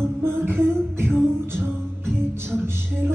엄마 그 표정이 참 싫어.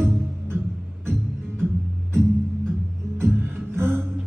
난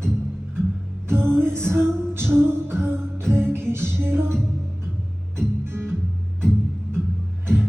너의 상처가 되기 싫어.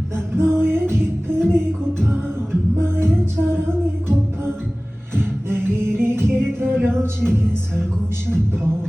난 너의 기쁨이고파 엄마의 자랑이고파 내일이 기다려지게 살고 싶어.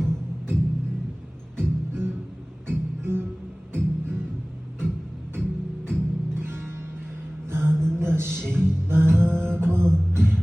다시 낙원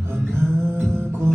언학원으로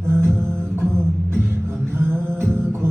낙원 언학원으로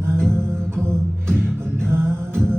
낙원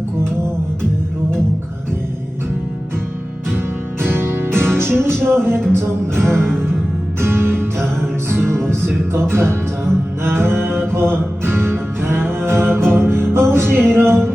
언학원으로 가네. 주저했던 마음 닿을 수 없을 것 같던 낙원 낙원 어지러운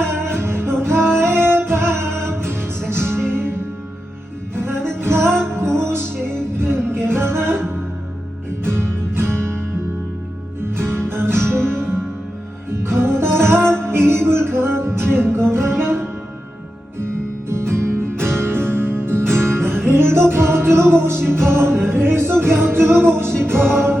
싶어 나를 숨겨두고 싶어.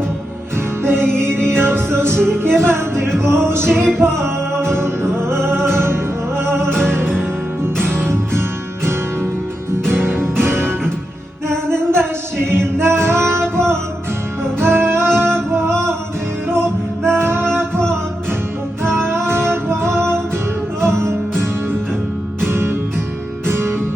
내일이 없어지게 만들고 싶어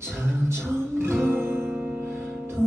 자전거도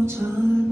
잘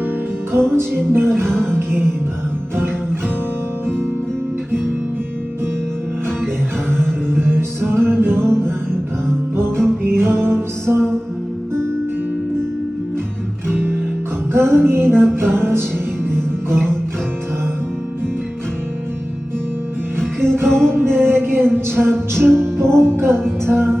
그건 내겐 참 축복 같아.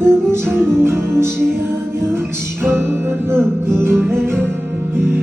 너무 잘못이 아니야 시원한 눈물에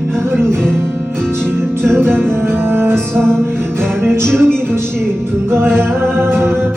하루에 질투가 나서 나를 죽이고 싶은 거야.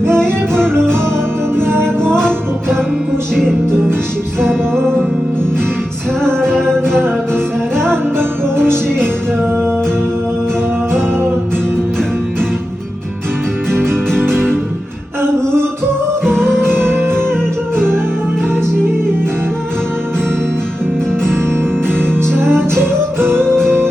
매일 불렀던 낙원 또 감고 싶던 14번 사랑하고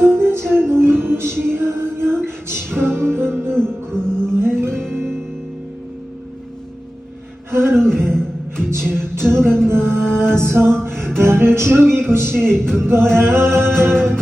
너는 잘못 무시하면 지겨울은 누구의 하루에 질투가 나서 나를 죽이고 싶은 거야.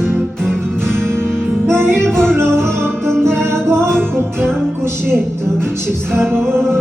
매일 불러왔던 나도 꼭 담고 싶던 14번